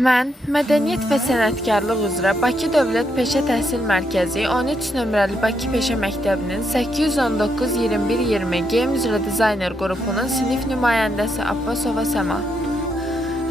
Mən Mədəniyyət və Sənətkarlıq üzrə Bakı Dövlət Peşə Təhsil Mərkəzi 13 nömrəli Bakı Peşə Məktəbinin 819-21-20 Geyim üzrə dizayner qrupunun sinif nümayəndəsi Abbasova Səma.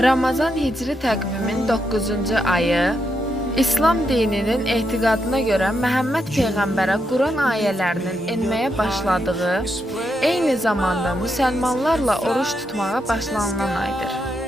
Ramazan Hicri təqvimin 9-cu ayı İslam dininin etiqadına görə Məhəmməd peyğəmbərə Quran ayələrinin enməyə başladığı, eyni zamanda müsəlmanlarla oruç tutmağa başlanılan aydır.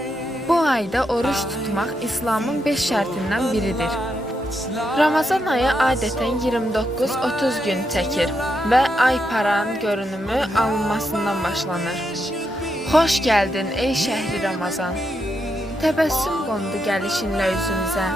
Ayda oruç tutmaq İslamın 5 şərtindən biridir. Ramazan ayı adətən 29-30 gün çəkir və ay paranın görünümü alınmasından başlanır. Xoş gəldin ey şəhri Ramazan. Təbəssüm qondu gəlişinlə üzümüzə.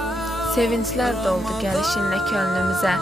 Sevinclər doldu gəlişinlə könlümüzə.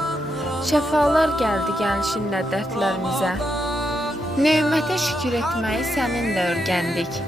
Şəfalar gəldi gəlişinlə dərdlərimizə. Nemətə şükür etməyi səninlə öyrəndik.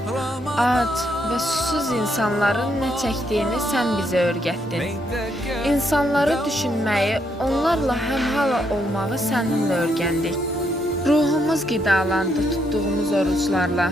Ac və susuz insanların nə çəkdiyini sən bizə öyrətdin. İnsanları düşünməyi, onlarla həmhala olmağı səninlə öyrəndik. Ruhumuz qidalandı tutduğumuz oruclarla.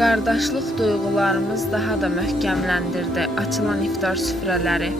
Qardaşlıq duyğularımız daha da möhkəmləndirdi açılan iftar süfrələri.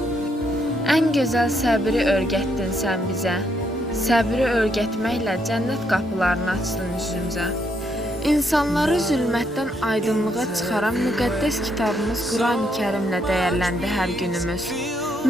Ən gözəl səbri öyrətdin sən bizə. Səbri öyrətməklə cənnət qapılarını açdın üzümüzə. İnsanları zülmətdən aydınlığa çıxaran müqəddəs kitabımız Qurani-Kərimlə dəyərləndi hər günümüz.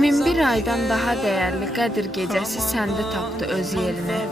Min bir aydan daha dəyərli Qədir gecəsi səndə tapdı öz yerini.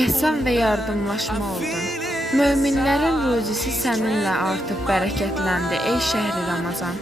Ehsan və yardımlaşma oldun. Möminlərin ruzisi səninlə artıq bərəkətləndi ey şəhri Ramazan.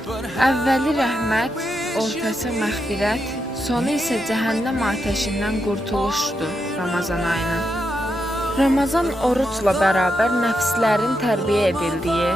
Əvvəli rəhmət, ortası məğfirət, sonu isə cəhənnəm atəşindən qurtuluşdur Ramazan ayının. Ramazan orucla bərabər nəfslərin tərbiyə edildiyi,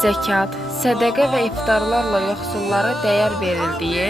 zəkat, sədaqə və iftarlarla yoxsullara dəyər verildiyi,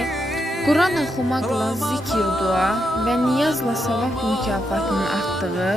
Quran oxumaqla zikir, dua və niyazla savab mükafatının artdığı,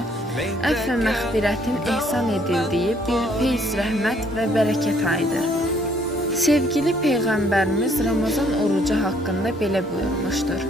əff və məğfirətin ehsan edildiyi bir feyz, rəhmət və bərəkət ayıdır. Sevgili peyğəmbərimiz Ramazan orucu haqqında belə buyurmuşdur.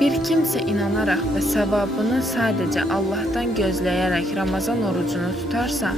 Bir kimsə inanaraq və savabını sadəcə Allahdan gözləyərək Ramazan orucunu tutarsa,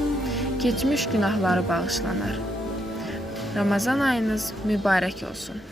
keçmiş günahları bağışlanar. Ramazan ayınız mübarək olsun.